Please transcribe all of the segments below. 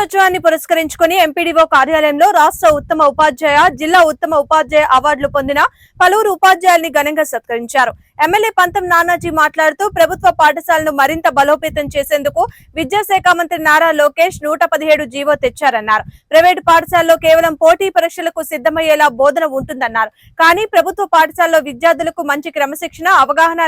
దినోత్సవాన్ని పురస్కరించుకుని ఎంపీడీఓ కార్యాలయంలో రాష్ట్ర ఉత్తమ ఉపాధ్యాయ జిల్లా ఉత్తమ ఉపాధ్యాయ అవార్డులు పొందిన పలువురు ఉపాధ్యాయుల్ని ఘనంగా సత్కరించారు. ఎమ్మెల్యే పంతం నానాజీ మాట్లాడుతూ ప్రభుత్వ పాఠశాలను మరింత బలోపేతం చేసేందుకు విద్యాశాఖ మంత్రి నారా లోకేష్ నూట పదిహేడు జీవో తెచ్చారన్నారు. ప్రైవేటు పాఠశాలలో కేవలం పోటీ పరీక్షలకు సిద్ధమయ్యేలా బోధన ఉంటుందన్నారు. కానీ ప్రభుత్వ పాఠశాలలో విద్యార్థులకు మంచి క్రమశిక్షణ అవగాహన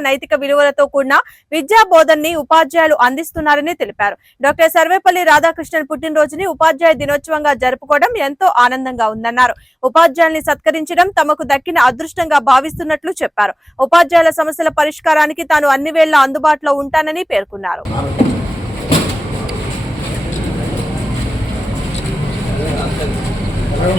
నైతిక విలువలతో కూడిన విద్యా బోధనని ఉపాధ్యాయులు అందిస్తున్నారని తెలిపారు. డాక్టర్ సర్వేపల్లి రాధాకృష్ణన్ పుట్టినరోజుని ఉపాధ్యాయ దినోత్సవంగా జరుపుకోవడం ఎంతో ఆనందంగా ఉందన్నారు. ఉపాధ్యాయుల్ని సత్కరించడం తమకు దక్కిన అదృష్టంగా భావిస్తున్నట్లు చెప్పారు. ఉపాధ్యాయుల సమస్యల పరిష్కారానికి తాను అన్ని వేళ్ళ అందుబాటులో ఉంటానని పేర్కొన్నారు.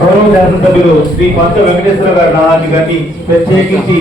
గౌరవ శాసనసభ్యులు శ్రీ పంత వెంకటేశ్వర గారి నారాజు గారిని ప్రత్యేకించి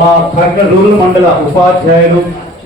మా ప్రకటన రూరల్ మండల ఉపాధ్యాయులు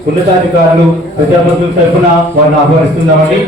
ఉన్నతాధికారులు ప్రజాప్రతినిధుల తరఫున వారిని ఆహ్వానిస్తున్నామండి.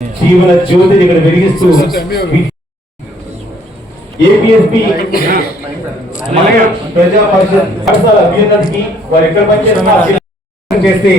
జీవన జ్యోతిని ఇక్కడ వెలిగిస్తూ ఏపీఎస్పి ప్రజా పరిషత్ పాఠశాల అభ్యున్నతికి వారు ఎక్కడ పనిచేస్తున్నా చేస్తే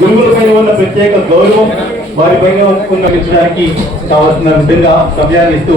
గురువులపైన ఉన్న ప్రత్యేక గౌరవం వారిపైన ఉన్న పెంచడానికి కావాల్సిన విధంగా సమయాన్ని ఇస్తూ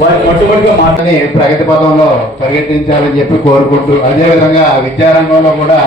వారి మొట్టమొదటిగా మాట అని ప్రగతి పదంలో పరిగెత్తించాలని చెప్పి కోరుకుంటూ అదేవిధంగా విద్యారంగంలో కూడా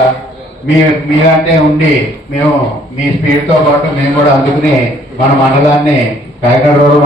మీ మీలాంటే ఉండి మేము మీ స్పీడ్తో పాటు మేము కూడా అందుకుని మన మండలాన్ని కాకినాడ రూరల్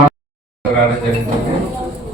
రావడం జరిగింది.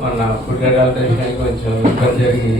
మన ఫుడ్ విషయానికి కొంచెం ఇబ్బంది జరిగి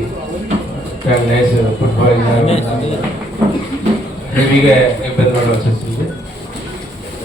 టెన్ డేస్ ఫుట్బాల్ హెవీగా ఇబ్బంది పడవలసి వస్తుంది.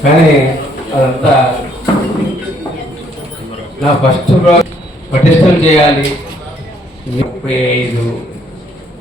కానీ అదంతా నా ఫస్ట్ పటిష్టం చేయాలి. ముప్పై ఐదు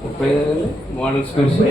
ముప్పై ఐదు మోడల్ స్కూల్స్.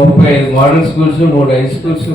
ముప్పై ఐదు మోడల్ స్కూల్స్ మూడు హై స్కూల్స్.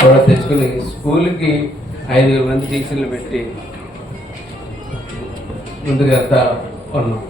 కూడా తెచ్చుకుని స్కూల్కి ఐదు మంది టీచర్లు పెట్టి ముందుకు వెళ్తా ఉన్నాం.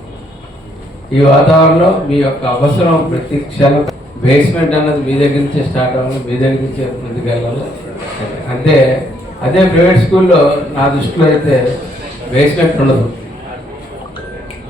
ఈ వాతావరణంలో మీ యొక్క అవసరం ప్రతి క్షణం. బేస్మెంట్ అన్నది మీ దగ్గర నుంచే స్టార్ట్ అవ్వాలి మీ దగ్గర నుంచే ముందుకు వెళ్ళాలి. అంటే అదే ప్రైవేట్ స్కూల్లో నా దృష్టిలో అయితే బేస్మెంట్ ఉండదు.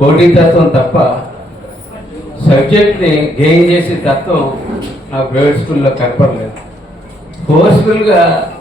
పోటీతత్వం తప్ప సబ్జెక్ట్ని గెయిన్ చేసే తత్వం నాకు ప్రైవేట్ స్కూల్లో కనపడలేదు. ఫోర్స్ఫుల్గా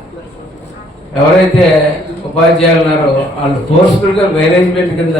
ఎవరైతే ఉపాధ్యాయులు ఉన్నారో వాళ్ళు ఫోర్స్ఫుల్గా మేనేజ్మెంట్ కింద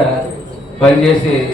పనిచేసి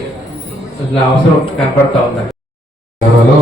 అవసరం కనపడతా ఉంది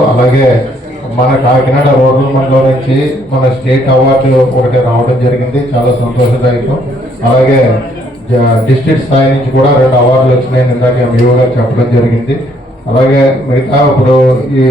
అలాగే మన కాకినాడ రూరల్ మండలం నుంచి మన స్టేట్ అవార్డు ఒకటి రావడం జరిగింది. చాలా సంతోషదాయకం. అలాగే జ- డిస్ట్రిక్ట్ స్థాయి నుంచి కూడా రెండు అవార్డులు వచ్చినాయని ఇందాక ఎంఈఓ గారు చెప్పడం జరిగింది. అలాగే మిగతా ఇప్పుడు ఈ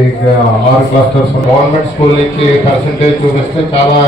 ఆరు క్లస్టర్స్ గవర్నమెంట్ స్కూల్ నుంచి పర్సంటేజ్ చూపిస్తే చాలా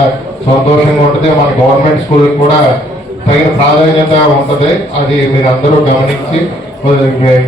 సంతోషంగా ఉంటుంది. మన గవర్నమెంట్ స్కూల్ కూడా తగిన ప్రాధాన్యత ఉంటుంది. అది మీరు అందరూ గమనించి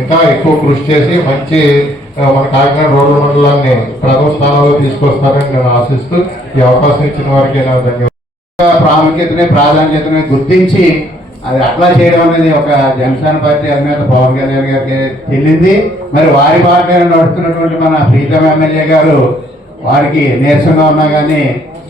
ఇంకా ఎక్కువ కృషి చేసి మంచి మన కాకినాడ రోడ్డు మండలాన్ని ప్రథమ స్థానంలో తీసుకొస్తారని నేను ఆశిస్తూ ఈ అవకాశం ఇచ్చిన వారికి నా ధన్యవాదాలు. ప్రాముఖ్యతని ప్రాధాన్యతని గుర్తించి అది అట్లా చేయడం అనేది ఒక జనసేన పార్టీ అధినేత పవన్ కళ్యాణ్ గారికి చెల్లింది. మరి వారి పార్టీ నడుస్తున్నటువంటి మన ప్రీతం ఎమ్మెల్యే గారు వారికి నీరసంగా ఉన్నా కానీ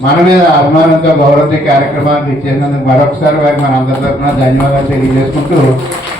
మన మీద అభిమానంతో గౌరవ కార్యక్రమాన్ని ఇచ్చేందుకు మరొకసారి వారికి మన అందరి తరఫున ధన్యవాదాలు తెలియజేసుకుంటూ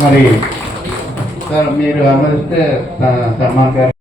మరి సార్ మీరు అనుమతిస్తే సన్మాన్ గారు